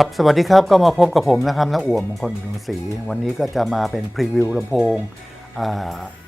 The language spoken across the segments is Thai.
ครับสวัสดีครับก็มาพบกับผมนะครับน้าอ่วมมงคลอุดมศรีวันนี้ก็จะมาเป็นพรีวิวลำโพง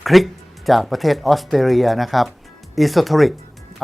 คลิกจากประเทศออสเตรเลียนะครับ e s o t e r i c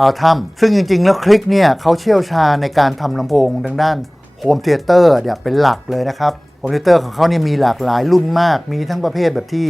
a l t u m ซึ่งจริง ๆ แล้วคลิกเนี่ยเขาเชี่ยวชาญในการทำลำโพงทางด้านโฮมเทเตอร์เนี่ยเป็นหลักเลยนะครับโฮมเทเตอร์ของเขาเนี่ยมีหลากหลายรุ่นมาก มีทั้งประเภทแบบที่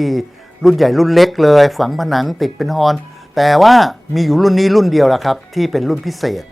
รุ่นใหญ่รุ่นเล็กเลย ฝังผนังติดเป็นฮอน แต่ว่ามีอยู่รุ่นนี้รุ่นเดียวละครับที่เป็นรุ่นพิเศษ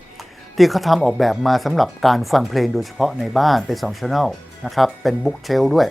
ที่เขาทำออกแบบมาสำหรับการฟังเพลงโดยเฉพาะในบ้านเป็น2 Channel นะครับ เป็นบุ๊กเชลด้วย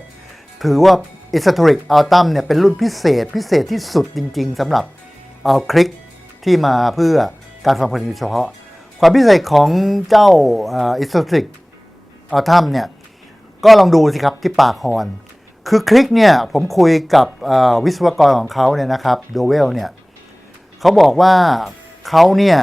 ถือว่า e s o t e r i c Altum เนี่ยเป็นรุ่นพิเศษพิเศษที่สุดจริง ๆสำหรับเอาคลิกที่มาเพื่อการฟังเพลงโดยเฉพาะ ความพิเศษของเจ้า e s o t e r i c Altum เนี่ยก็ลองดูสิครับที่ปากฮอน คือคลิกเนี่ยผมคุยกับวิศวกรของเขาเนี่ยนะครับโดเวลเนี่ยเขาบอกว่าเขาเนี่ย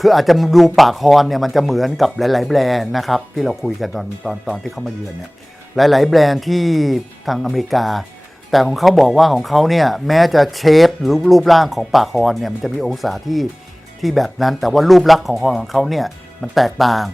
คืออาจจะดูปากฮอนเนี่ยมันจะเหมือนกับหลาย ๆ แบรนด์นะครับที่เราคุยกันตอนตอนตอนที่เขามาเยือนเนี่ยหลาย ๆ แบรนด์ที่ทางอเมริกา แต่ของเขาบอกว่าของเขาเนี่ยแม้จะเชฟหรือรูปร่างของปากฮอนเนี่ยมันจะมีองศาที่ที่แบบนั้น แต่ว่ารูปลักษณ์ของฮอนของเขาเนี่ยมันแตกต่าง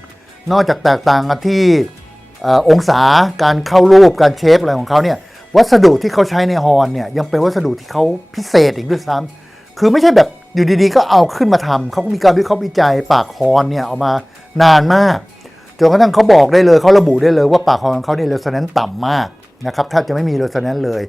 นอกจากแตกต่างกันที่เอ่อองศาการเข้ารูปการเชฟอะไรของเขาเนี่ยวัสดุที่เขาใช้ในฮอนเนี่ยยังเป็นวัสดุที่เขาพิเศษอีกด้วยซ้ำคือไม่ใช่แบบ อยู่ดีๆ ก็เอาขึ้นมาทำเขาก็มีการวิเคราะห์วิจัยปากฮอนเนี่ยเอามานานมากจนกระทั่งเขาบอกได้เลยเขาระบุได้เลยว่าปากฮอนของเขาเนี่ยเรส o นนต่ำมากนะครับถ้าจะไม่มีเรส o นนเลย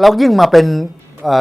แล้วยิ่งมาเป็น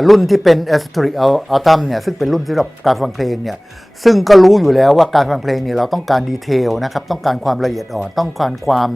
รุ่นที่เป็น a s t r i c Altum เนี่ยซึ่งเป็นรุ่นสำหรับการฟังเพลงเนี่ยซึ่งก็รู้อยู่แล้วว่าการฟังเพลงเนี่ยเราต้องการดีเทลนะครับต้องการความละเอียดอ่อน ต้องการความ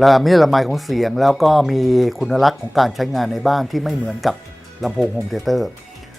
ละมิละไมของเสียง แล้วก็มีคุณลักษณ์ของการใช้งานในบ้านที่ไม่เหมือนกับลำโพงโฮมเทเตอร์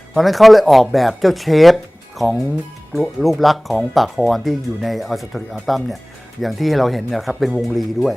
เพราะนั้นเขาเลยออกแบบเจ้าเชฟของรูปลักษณ์ของปากคอนที่อยู่ใน a s t r i c Altum เนี่ยอย่างที่เราเห็นนะครับเป็นวงรีด้วย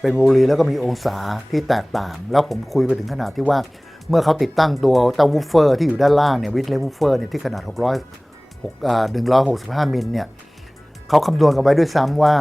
เป็นวงรีแล้วก็มีองศาที่แตกต่าง แล้วผมคุยไปถึงขนาดที่ว่า เมื่อเขาติดตั้งตัวเต้าวูฟเฟอร์ที่อยู่ด้านล่างเนี่ยวิดเลวูฟเฟอร์เนี่ยที่ขนาด 600 6อ่า165 มิลเนี่ยเขาคำนวณกันไว้ด้วยซ้ำว่า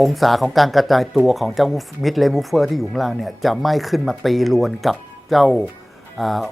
องศาของการกระจายตัวของเจ้ามิดเลวูฟเฟอร์ที่อยู่ข้างล่างเนี่ยจะไม่ขึ้นมาตีรวนกับเจ้าอ่า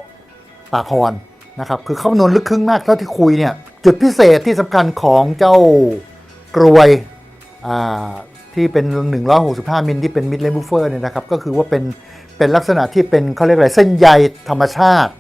ปากฮอน นะครับคือเขานวณลึกครึ่งมากเท่าที่คุยเนี่ยจุดพิเศษที่สำคัญของเจ้ากรวยที่เป็น 165 มิลที่เป็นมิดเลนบูเฟอร์เนี่ยนะครับก็คือว่าเป็นเป็นลักษณะที่เป็นเขาเรียกอะไรเส้นใยธรรมชาติ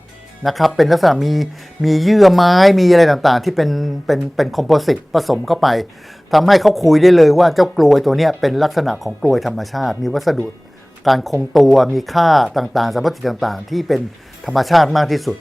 นะครับเป็นลักษณะมีมีเยื่อไม้มีอะไรต่างๆ ที่เป็นเป็นเป็นคอมโพสิตผสมเข้าไปทำให้เขาคุยได้เลยว่าเจ้ากลวยตัวเนี้ยเป็นลักษณะของกลวยธรรมชาติ มีวัสดุการคงตัวมีค่าต่างๆสรรพสิ่งต่างๆ ที่เป็นธรรมชาติมากที่สุด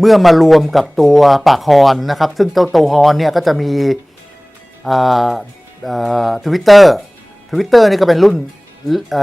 เมื่อมารวมกับตัวปากฮอนนะครับ ซึ่งเจ้าตัวฮอนเนี่ยก็จะมีทวิตเตอร์ทวิตเตอร์นี่ก็เป็นรุ่น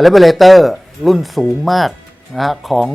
เลเวลเตอร์รุ่นสูงมากนะฮะของ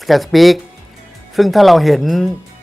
s c a t Speak ซึ่งถ้าเราเห็น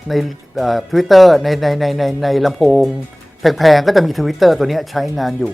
ในทวิตเตอร์ในในในในในลำโพงแพงๆ ก็จะมีทวิตเตอร์ตัวนี้ใช้งานอยู่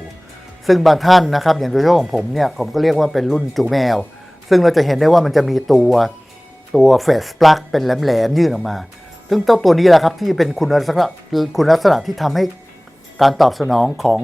ซึ่งบางท่านนะครับ อย่างโดยเฉพาะของผมเนี่ย ผมก็เรียกว่าเป็นรุ่นจูแมว ซึ่งเราจะเห็นได้ว่ามันจะมีตัว ตัวเฟสปลั๊กเป็นแหลมๆยื่นออกมา ซึ่งเจ้าตัวนี้แหละครับที่เป็นคุณลักษณะคุณลักษณะที่ทำให้การตอบสนองของ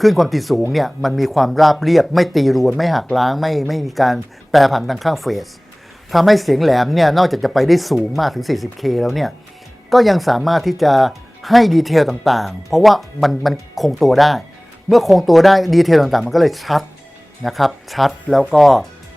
คลื่นความถี่สูงเนี่ยมันมีความราบเรียบ ไม่ตีรวนไม่หักล้างไม่ไม่มีการแปรผันทางข้างเฟสทำให้เสียงแหลมเนี่ยนอกจากจะไปได้สูงมากถึง 40K แล้วเนี่ยก็ยังสามารถที่จะให้ดีเทลต่างๆ เพราะว่ามันมันคงตัวได้ เมื่อคงตัวได้ดีเทลต่างๆ มันก็เลยชัดนะครับชัดแล้วก็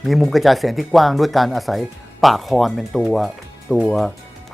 มีมุมกระจายเสียงที่กว้างด้วยการอาศัย ปากคอนเป็นตัวตัว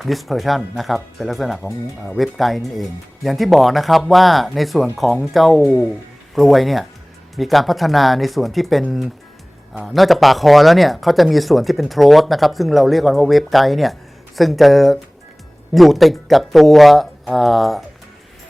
dispersion นะครับ เป็นลักษณะของเว็บไกด์นั่นเอง อย่างที่บอกนะครับว่าในส่วนของเจ้ากลวยเนี่ยมีการพัฒนาในส่วนที่เป็นอนอกจากปากคอแล้วเนี่ยเขาจะมีส่วนที่เป็นโทรสนะครับ ซึ่งเราเรียกกันว่าเว็บไกด์เนี่ยซึ่งจะอยู่ติดกับตัว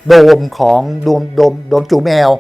โดมของโดมโดมโดมจูแมว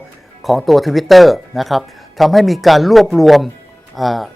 ของตัว Twitter นะครับทำให้มีการรวบรวม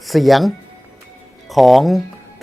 เสียงของ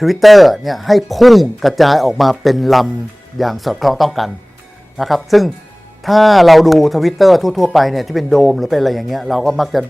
Twitter เนี่ยให้พุ่งกระจายออกมาเป็นลำอย่างสอดคล้องต้องกันนะครับ ซึ่งถ้าเราดูทวิตเตอร์ทั่ว ๆ ไปเนี่ยที่เป็นโดมหรือเป็นอะไรอย่างเงี้ยเราก็มักจะ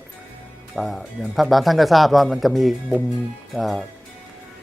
อย่างบางท่านก็ทราบว่ามันจะมีมุม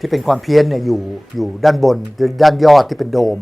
ที่เป็นความเพี้ยนเนี่ยอยู่อยู่ด้านบนด้านยอดที่เป็นโดม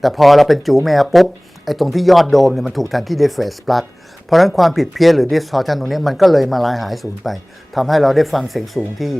แต่พอเราเป็นจูแมวปุ๊บไอ้ตรงที่ยอดโดมเนี่ยมันถูกแทนที่ด้วยเฟสปลั๊กเพราะฉะนั้นความผิดเพี้ยนหรือ distortion ตรงนี้มันก็เลยมาลายหายสูญไปทำให้เราได้ฟังเสียงสูงที่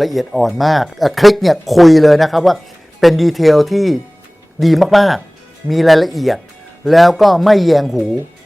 ละเอียดอ่อนมาก คลิกเนี่ยคุยเลยนะครับว่าเป็นดีเทลที่ดีมากๆ มีรายละเอียด แล้วก็ไม่แยงหู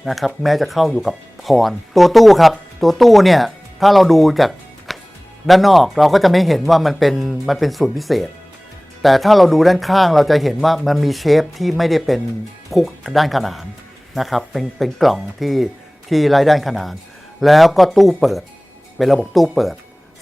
นะครับแม้จะเข้าอยู่กับพร ตัวตู้ครับ ตัวตู้เนี่ยถ้าเราดูจากด้านนอกเราก็จะไม่เห็นว่ามันเป็นมันเป็นส่วนพิเศษ แต่ถ้าเราดูด้านข้างเราจะเห็นว่ามันมีเชฟที่ไม่ได้เป็นพุกด้านขนานนะครับเป็นเป็นกล่องที่ที่ไร้ด้านขนาน แล้วก็ตู้เปิด เป็นระบบตู้เปิด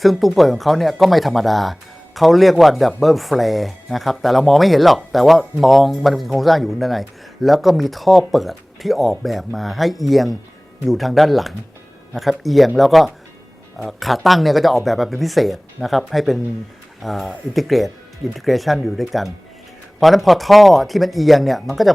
ซึ่งตู้เปิดของเขาเนี่ยก็ไม่ธรรมดา เขาเรียกว่าดับเบิลแฟร์นะครับ แต่เรามองไม่เห็นหรอก แต่ว่ามองมันเป็นโครงสร้างอยู่ด้านใน แล้วก็มีท่อเปิดที่ออกแบบมาให้เอียงอยู่ทางด้านหลังนะครับ เอียงแล้วก็ขาตั้งเนี่ยก็จะออกแบบมาเป็นพิเศษนะครับ ให้เป็นอินทิเกรตอินทิเกรชันอยู่ด้วยกัน เพราะนั้นพอท่อที่มันเอียงเนี่ยมันก็จะ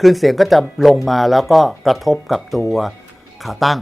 คลื่นเสียงก็จะลงมาแล้วก็กระทบกับตัวขาตั้ง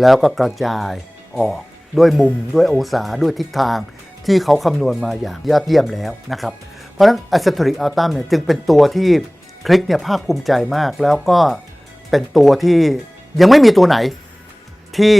แล้วก็กระจายออก ด้วยมุมด้วยองศาด้วยทิศทางที่เขาคำนวณมาอย่างยอดเยี่ยมแล้วนะครับ เพราะฉะนั้น a c e t o r i c Altum เนี่ยจึงเป็นตัวที่คลิกเนี่ยภาคภูมิใจมาก แล้วก็เป็นตัวที่ยังไม่มีตัวไหนที่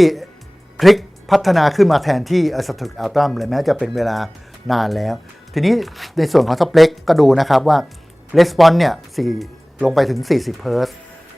คลิกพัฒนาขึ้นมาแทนที่ a c e t o r i c Altum เลยแม้จะเป็นเวลานานแล้ว ทีนี้ในส่วนของสเปคก็ดูนะครับว่า Response เนี่ย4ลงไปถึง 40 h z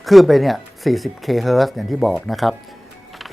ขึ้นไปเนี่ย 40 kHz อย่างที่บอกนะครับ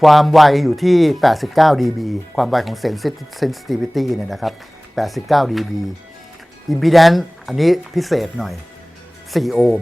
ความไวอยู่ที่ 89 dB ความไวของเสียง sensitivity เนี่ยนะครับ 89 dB impedance อันนี้พิเศษหน่อย 4 โอห์ม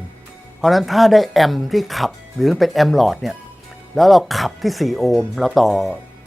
เพราะนั้นถ้าได้แอมที่ขับหรือเป็นแอมหลอดเนี่ย แล้วเราขับที่ 4 โอห์ม เราต่อ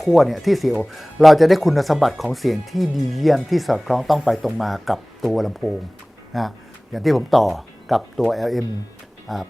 ขั้วเนี่ยที่ 4 โอห์ม เราจะได้คุณสมบัติของเสียงที่ดีเยี่ยมที่สอดคล้องต้องไปตรงมากับตัวลำโพงนะอย่างที่ผมต่อกับตัว LM อ่า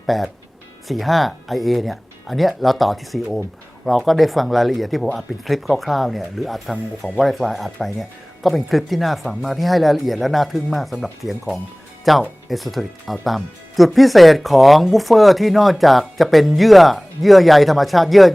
845 IA เนี่ย อันเนี้ยเราต่อที่ 4 โอห์ม เราก็ได้ฟังรายละเอียดที่ผมอัดเป็นคลิปคร่าวๆเนี่ยหรืออัดทางของว i f i อัดไปเนี่ยก็เป็นคลิปที่น่าฟังมากที่ให้รายละเอียดและน่าทึ่งมากสำหรับเสียงของเจ้า e s o t e r i c Altum จุดพิเศษของวูฟเฟอร์ที่นอกจากจะเป็นเยื่อเยื่อใยธรรมชาติเยื่อ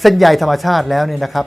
เส้นใยธรรมชาติแล้วเนี่ยนะครับ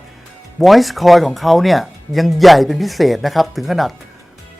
voice coil ของเขาเนี่ยยังใหญ่เป็นพิเศษนะครับถึงขนาด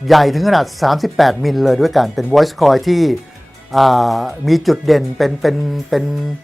ใหญ่ถึงขนาด 38 มิลเลยด้วยกันเป็น voice coil ที่มีจุดเด่นเป็นเป็นเป็นเ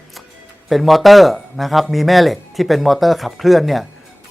ป็นมอเตอร์นะครับมีแม่เหล็กที่เป็นมอเตอร์ขับเคลื่อนเนี่ย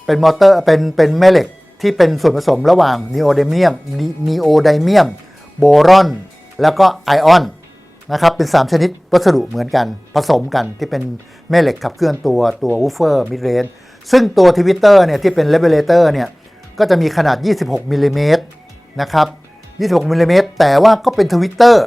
เป็นมอเตอร์เป็นเป็นแม่เหล็กที่เป็นส่วนผสมระหว่างนีโอไดเมียมนีโอไดเมียมโบรอน แล้วก็ไอออนนะครับเป็น 3 ชนิดวัสดุเหมือนกันผสมกันที่เป็นแม่เหล็กขับเคลื่อนตัวตัววูฟเฟอร์มิดเรนซึ่งตัวทวิตเตอร์เนี่ยที่เป็นเลเวลเตอร์เนี่ยก็จะมีขนาด 26มิลลิเมตรนะครับ26มิลลิเมตรแต่ว่าก็เป็นทวิตเตอร์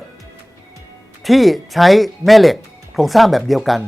ที่ใช้แม่เหล็กโครงสร้างแบบเดียวกัน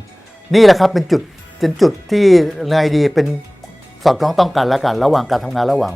นี่แหละครับเป็นจุดเป็นจุดที่ไงดีเป็นสอดคล้องต้องกันและกัน ระหว่างการทำงานระหว่าง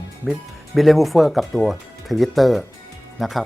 บิลเลนวูเฟอร์กับตัวทวิตเตอร์นะครับ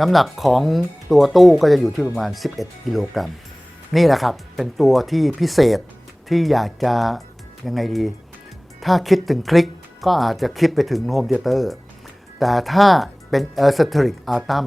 น้ำหนักของตัวตู้ก็จะอยู่ที่ประมาณ 11 กิโลกรัม นี่แหละครับ เป็นตัวที่พิเศษที่อยากจะยังไงดี ถ้าคิดถึงคลิกก็อาจจะคิดไปถึงโฮมเทเตอร์แต่ถ้าเป็น e r s t e r i c Atom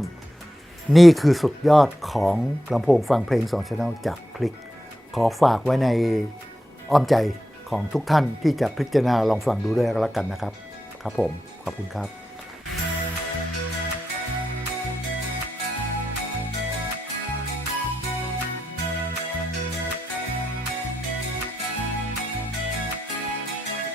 นี่คือสุดยอดของลำโพงฟังเพลง2 Channel จากคลิก ขอฝากไว้ในอ้อมใจของทุกท่านที่จะพิจารณาลองฟังดูด้วยก็แล้วกันนะครับ ครับผม ขอบคุณครับ